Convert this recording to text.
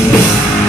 Yeah.